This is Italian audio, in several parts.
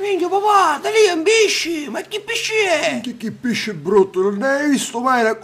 Minchia papà, da lì è un pesce, ma che pesce è? Che, che pesce brutto, non ne hai visto mai da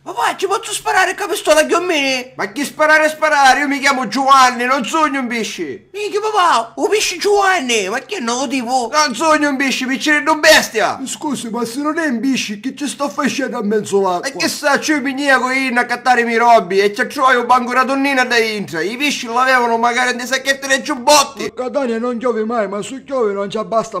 costolare? Papà, ci posso sparare con la pistola a me? Ma chi sparare sparare? Io mi chiamo Giovanni, non sogno un pesce. Minchia papà, un pesce Giovanni, ma che è nuovo tipo? Non sogno un pesce, piccerino un bestia. Scusi, ma se non è un pesce, che ci sta facendo a mezzo l'acqua? E che sa, c'è mi niego in a cattare i miei robbi e c'è un banco una donnina da intra. I pesci l'avevano magari nei sacchetti nei giubbotti. Catania non piove mai, ma su piove non ci basta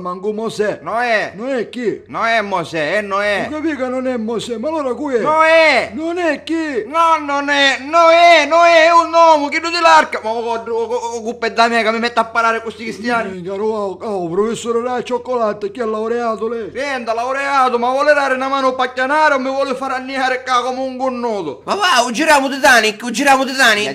manco Mosè. Noè. Noè chi? Noè Mosè, è Noè. Non capisco che non è Mosè, ma allora qui è? Non è chi? No, non è, Noè, Noè è un uomo che non dell'arca. Ma occupa da me che mi mette a parlare con questi cristiani. Minchia, oh, oh, professore Rai Cioccolato, chi ha laureato lei? Senta, laureato, ma vuole dare una mano pacchianare o mi vuole far annihare qua come un connoto? Papà, un giramo Titanic, un giramo Ya Titanic.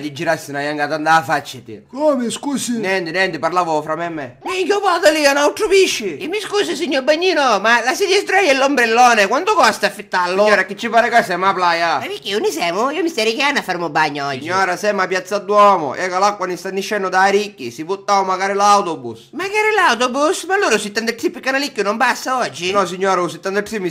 ti girassi una yanga tanta faccia te. Come, scusi? Niente, niente, parlavo fra me e me. Minchia da lì è un altro pesce. E mi scusi signor Bagnino, ma la sedia streglia e l'ombrellone, quanto costa affittarlo? Signora, che ci pare che siamo a playa? Ma perché non siamo? Io mi stai recando a fare un bagno oggi. Signora, siamo a Piazza Duomo, e che l'acqua ne sta niscendo da ricchi, si buttava magari l'autobus. Ma che era l'autobus? Ma loro 73 canalicchio non passa oggi? No signora, con 73 mi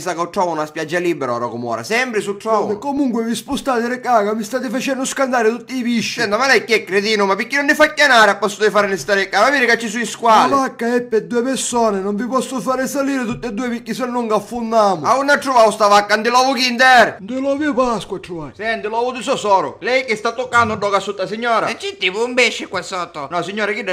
sa che trovo una spiaggia libera ora come ora, sempre su trovo. Comunque vi spostate le caga, mi state facendo scandare tutti i pesci. Senta, ma lei chi è cretino? Ma perché non ne fa chianare a posto di fare ne stare qua? Ma vedi che ci sui La squali. vacca è per due persone, non vi posso fare salire tutte e due perché se non affondiamo. Ma non trovato sta vacca, l'uovo kinder. De la via Pasqua trovai. Senti, l'uovo di Sosoro. Lei che sta toccando doga sotto, signora. E c'è tipo un pesce qua sotto. No, signore, che è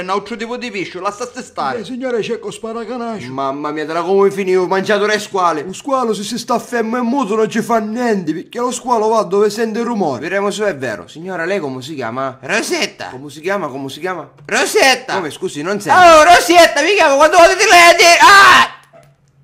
un altro tipo di pesce, la sta Eh, stare. signore c'è con sparacanaccio. Mamma mia, te la come finì, ho mangiato le squale. Lo squalo se si sta fermo e muto non ci fa niente perché lo squalo va dove sente il rumore. Vedremo se è vero. Signora, lei come si chiama? Rosetta. Come si chiama? Come si chiama? Rosetta. Come, scusi, non sento. Oh, Rosetta, mi chiamo quando volete lei. Ah!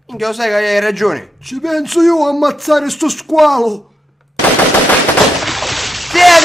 Minchia, lo sai che hai ragione. Ci penso io a ammazzare sto squalo.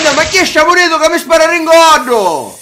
Senta, ma chi è sciamonito che mi spara ringodo?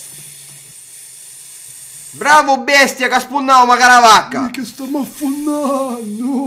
Bravo bestia che ha spunnato magari la vacca. Che stiamo affondando.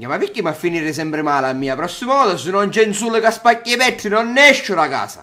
Ma perché mi a finire sempre male a mia? Prossima volta se non c'è un sole che spacchi i petri non ne esce da casa.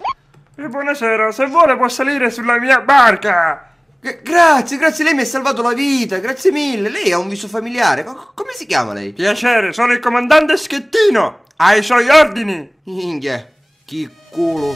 E buonasera, se vuole può salire sulla mia barca. Gra- grazie, grazie, lei mi ha salvato la vita, grazie mille. Lei ha un viso familiare. Co- come si chiama lei? Piacere, sono il comandante Schettino. Hai sono gli ordini! Inghia, chi culo!